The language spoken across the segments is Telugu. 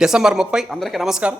డిసెంబర్ ముప్పై అందరికీ నమస్కారం.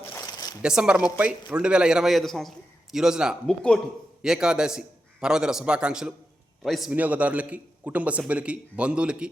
డిసెంబర్ ముప్పై రెండు వేల ఇరవై ఐదు సంవత్సరం. ఈ రోజున ముక్కోటి ఏకాదశి పర్వదిన శుభాకాంక్షలు. రైస్ వినియోగదారులకి కుటుంబ సభ్యులకి బంధువులకి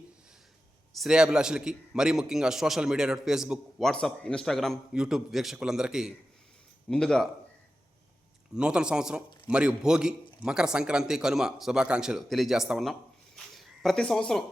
శ్రేయాభిలాషులకి మరీ ముఖ్యంగా social media dot Facebook WhatsApp Instagram YouTube వీక్షకులందరికీ ముందుగా నూతన సంవత్సరం మరియు భోగి మకర సంక్రాంతి కనుమ శుభాకాంక్షలు తెలియజేస్తా ఉన్నాం. ప్రతి సంవత్సరం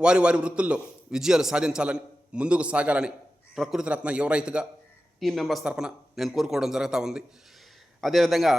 వారి వారి వృత్తుల్లో విజయాలు సాధించాలని ముందుకు సాగాలని ప్రకృతి రత్న యువ రైతుగా టీం మెంబర్స్ తరఫున నేను కోరుకోవడం జరుగుతూ ఉంది. అదేవిధంగా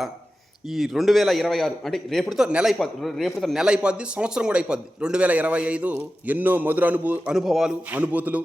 ఈ రెండు వేల ఇరవై ఆరు అంటే రేపటితో నెల అయిపోద్ది రేపటితో నెల అయిపోద్ది సంవత్సరం కూడా అయిపోద్ది. రెండు వేల ఇరవై ఐదు ఎన్నో మధుర అనుభూ అనుభవాలు అనుభూతులు.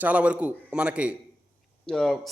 చాలా వరకు మనకి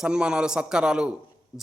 సన్మానాలు సత్కారాలు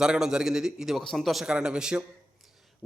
జరగడం జరిగింది ఇది. ఇది ఒక సంతోషకరమైన విషయం.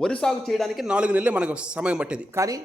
వరి సాగు చేయడానికి నాలుగు నెలలు మనకు సమయం పట్టేది. కానీ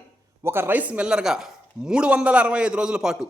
ఒక రైస్ మిల్లర్గా మూడు వందల అరవై ఐదు రోజుల పాటు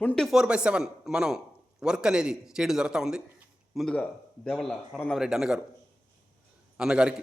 ట్వంటీ ఫోర్ బై సెవెన్ మనం వర్క్ అనేది చేయడం జరుగుతూ ఉంది. ముందుగా దేవళ్ళ పరందామరెడ్డి అన్నగారు అన్నగారికి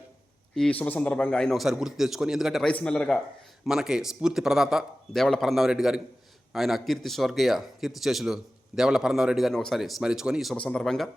ఈ శుభ సందర్భంగా ఆయన ఒకసారి గుర్తు తెచ్చుకొని ఎందుకంటే రైస్ మిల్లర్గా మనకి స్ఫూర్తి ప్రదాత దేవళ్ళ పరందామరెడ్డి గారికి ఆయన కీర్తి స్వర్గీయ కీర్తి చేసులు దేవళ్ళ పరందామరెడ్డి గారిని ఒకసారి స్మరించుకొని ఈ శుభ సందర్భంగా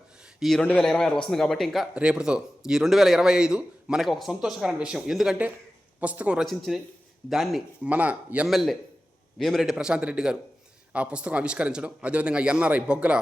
ఈ రెండు వేల ఇరవై ఆరు వస్తుంది కాబట్టి ఇంకా రేపటితో ఈ రెండు వేల ఇరవై ఐదు మనకి ఒక సంతోషకరమైన విషయం. ఎందుకంటే పుస్తకం రచించి దాన్ని మన ఎమ్మెల్యే వేమిరెడ్డి ప్రశాంత్ రెడ్డి గారు ఆ పుస్తకం ఆవిష్కరించడం అదేవిధంగా ఎన్ఆర్ఐ బొగ్గల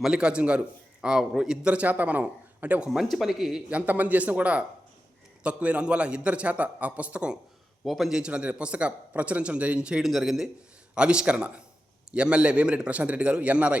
మల్లికార్జున్ గారు ఆ ఇద్దరి చేత మనం అంటే ఒక మంచి పనికి ఎంతమంది చేసినా కూడా తక్కువైన. అందువల్ల ఇద్దరి చేత ఆ పుస్తకం ఓపెన్ చేయించడం జరిగింది పుస్తక ప్రచురించడం చేయడం జరిగింది. ఆవిష్కరణ. ఎమ్మెల్యే వేమిరెడ్డి ప్రశాంత్ రెడ్డి గారు ఎన్ఆర్ఐ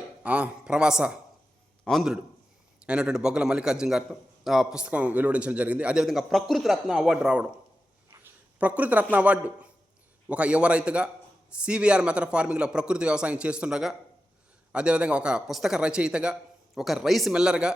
ప్రవాస ఆంధ్రుడు అయినటువంటి బొగ్గల మల్లికార్జున్ గారితో ఆ పుస్తకం వెలువడించడం జరిగింది. అదేవిధంగా ప్రకృతి రత్న అవార్డు రావడం. ప్రకృతి రత్న అవార్డు ఒక యువ రైతుగా సివిఆర్ మెథడ్ ఫార్మింగ్లో ప్రకృతి వ్యవసాయం చేస్తుండగా అదేవిధంగా ఒక పుస్తక రచయితగా ఒక రైస్ మిల్లర్గా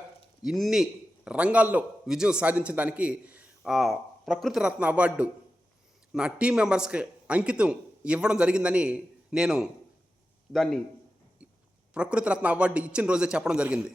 ఇన్ని రంగాల్లో విజయం సాధించిన దానికి ఆ ప్రకృతి రత్న అవార్డు నా టీం మెంబర్స్కి అంకితం ఇవ్వడం జరిగిందని నేను దాన్ని ప్రకృతి రత్న అవార్డు ఇచ్చిన రోజే చెప్పడం జరిగింది.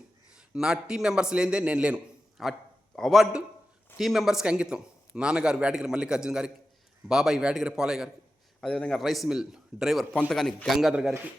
నా టీం మెంబర్స్ లేనిదే నేను లేను. ఆ అవార్డు టీం మెంబర్స్కి అంకితం. నాన్నగారు వేటగిరి మల్లికార్జున గారికి బాబాయ్ వేటగిరి పోలయ్య గారికి అదేవిధంగా rice mill driver Pontagani Gangadhar గారికి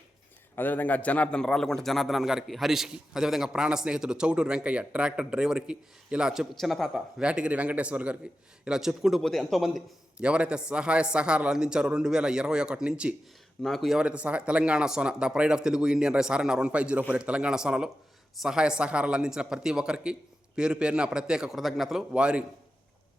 అదేవిధంగా జనార్దన్ రాళ్ళగుంట జనార్దన్ గారికి హరీష్కి అదేవిధంగా ప్రాణ స్నేహితుడు చౌటూరు వెంకయ్య ట్రాక్టర్ డ్రైవర్కి ఇలా చెప్పు చిన్న తాత వేటగిరి వెంకటేశ్వర్ గారికి ఇలా చెప్పుకుంటూ పోతే ఎంతోమంది ఎవరైతే సహాయ సహారాలు అందించారో రెండు వేల ఇరవై ఒకటి నుంచి నాకు ఎవరైతే సహా Telangana Sona the pride of Telugu Indian rice RNR one five zero four eight Telangana సోనాలో సహాయ సహకారాలు అందించిన ప్రతి ఒక్కరికి పేరు పేరున ప్రత్యేక కృతజ్ఞతలు. వారి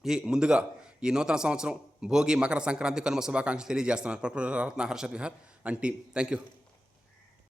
ఈ ముందుగా ఈ నూతన సంవత్సరం భోగి మకర సంక్రాంతి కనుమ శుభాకాంక్షలు తెలియజేస్తున్నాను. ప్రకృతి రత్న Harshad Vihar and team. Thank you